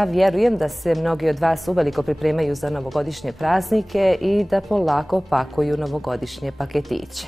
Ja vjerujem da se mnogi od vas uveliko pripremaju za novogodišnje praznike i da polako pakuju novogodišnje paketiće.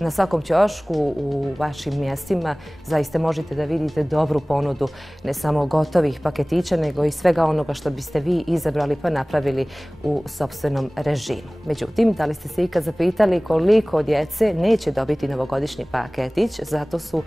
Na svakom ćošku u vašim mjestima zaiste možete da vidite dobru ponudu ne samo gotovih paketića, nego i svega onoga što biste vi izabrali pa napravili u sobstvenom režimu. Međutim, da li ste se ikad zapitali koliko djece neće dobiti novogodišnji paketić? Zato su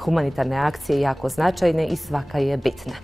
humanitarne akcije jako značajne i svaka je bitna.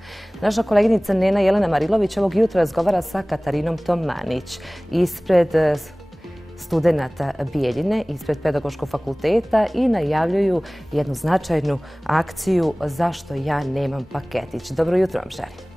Naša koleginica Nena Jelena Marilović ovog jutra razgovara sa Katarinom Tomanić ispred studenta Bijeljine ispred Pedagoškog fakulteta i najavljuju jednu značajnu akciju Zašto ja nemam paketić. Dobro jutro vam želim.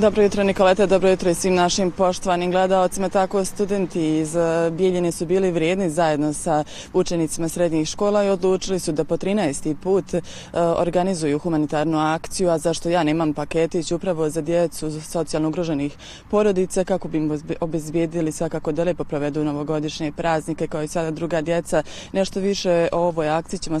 Dobro jutro Nikoleta, dobro jutro i svim našim poštovanim gledalcima. Tako studenti iz eh, Bijeljine su bili vrijedni zajedno sa učenicima srednjih škola i odlučili su da po 13. put eh, organizuju humanitarnu akciju, a zašto ja nemam paketić upravo za djecu socijalno ugroženih porodica kako bi im obezbijedili svakako da lepo provedu novogodišnje praznike kao i sada druga djeca. Nešto više o ovoj akciji ćemo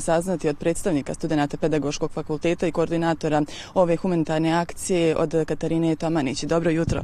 saznati od predstavnika studenta Pedagoškog fakulteta i koordinatora ove humanitarne akcije od Katarine Eto Tomanić. Dobro jutro.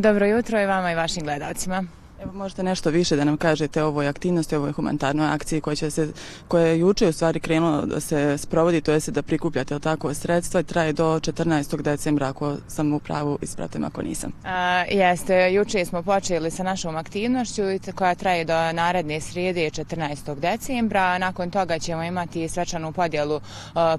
Dobro jutro i vama i vašim gledalcima. Evo možete nešto više da nam kažete o ovoj aktivnosti, o ovoj humanitarnoj akciji koja, će se, koja je juče u stvari krenula da se sprovodi, to je se da prikupljate tako sredstva i traje do 14. decembra ako sam u pravu ispratim ako nisam. A, jeste, juče smo počeli sa našom aktivnošću koja traje do naredne srijede 14. decembra. Nakon toga ćemo imati svečanu podjelu a,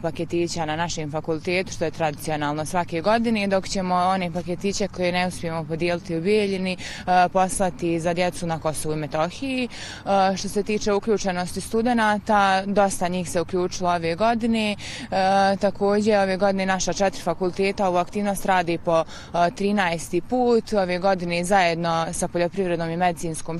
paketića na našem fakultetu što je tradicionalno svake godine dok ćemo one paketiće koje ne uspijemo podijeliti u Bijeljini a, poslati za djecu na Kosovu i Metohiji. E, što se tiče uključenosti studenta, dosta njih se uključilo ove godine. E, takođe, također, ove godine naša četiri fakulteta u aktivnost radi po e, 13. Put. Ove godine zajedno sa Poljoprivrednom i medicinskom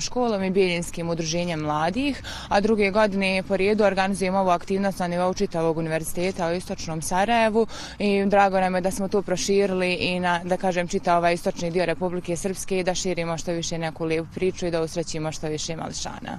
školom i Biljinskim udruženjem mladih, a druge godine po redu organizujemo ovu aktivnost na nivou čitavog univerziteta u Istočnom Sarajevu i drago nam je da smo tu proširili i na, da kažem, čita ovaj istočni dio Republike Srpske i da širimo što više neku lijepu priču i da usrećimo što više mališana.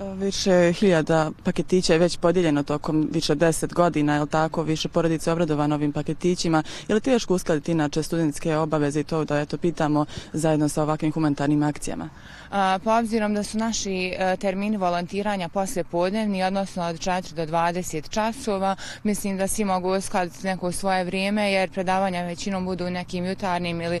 Više hiljada paketića je već podijeljeno tokom više deset godina, je li tako, više porodice obradovano ovim paketićima. Je li teško uskladiti inače studentske obaveze i to da eto pitamo zajedno sa ovakvim humanitarnim akcijama? A, Po obzirom da su naši e, termini volontiranja posle podnevni, odnosno od 4 do 20 časova, mislim da svi mogu uskladiti neko svoje vrijeme, jer predavanja većinom budu u nekim jutarnim ili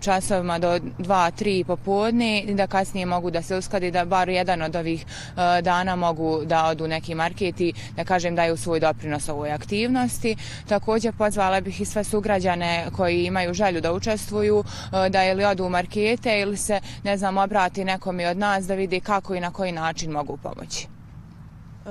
časovima do 2-3 popodne i da kasnije mogu da se uskladi da bar jedan od ovih E, dana mogu da odu neki marketi, da kažem daju svoj doprinos ovoj aktivnosti. Također pozvala bih i sve sugrađane koji imaju želju da učestvuju, e, da ili odu u markete ili se, ne znam, obrati nekom od nas da vidi kako i na koji način mogu pomoći.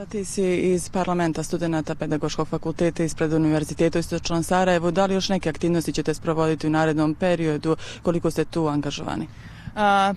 Ti si iz parlamenta studenta pedagoškog fakulteta ispred univerziteta Istočan Sarajevo. Da li još neke aktivnosti ćete sprovoditi u narednom periodu? Koliko ste tu angažovani?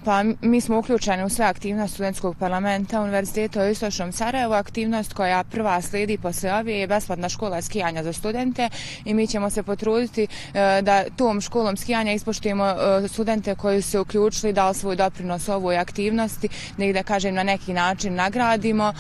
Pa mi smo uključeni u sve aktivnosti studentskog parlamenta Univerziteta u Istočnom Sarajevu. Aktivnost koja prva slijedi posle ove je besplatna škola skijanja za studente i mi ćemo se potruditi e, da tom školom skijanja ispoštujemo e, studente koji su uključili, dali svoj doprinos ovoj aktivnosti, da ih da kažem na neki način nagradimo.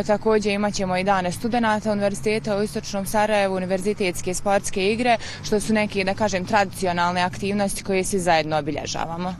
E, također imat ćemo i dane studenta Univerziteta u Istočnom Sarajevu, univerzitetske sportske igre, što su neke, da kažem, tradicionalne aktivnosti koje se zajedno obilježavamo.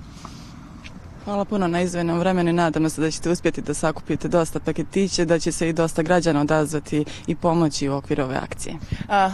Hvala puno na izvenom vremenu i nadamo se da ćete uspjeti da sakupite dosta paketiće, da će se i dosta građana odazvati i pomoći u okviru ove akcije.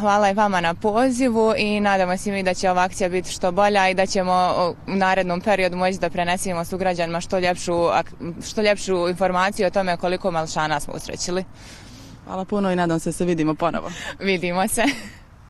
Hvala i vama na pozivu i nadamo se mi da će ova akcija biti što bolja i da ćemo u narednom periodu moći da prenesimo su građanima što ljepšu, što ljepšu informaciju o tome koliko malšana smo usrećili. Hvala puno i nadam se da se vidimo ponovo. Vidimo se.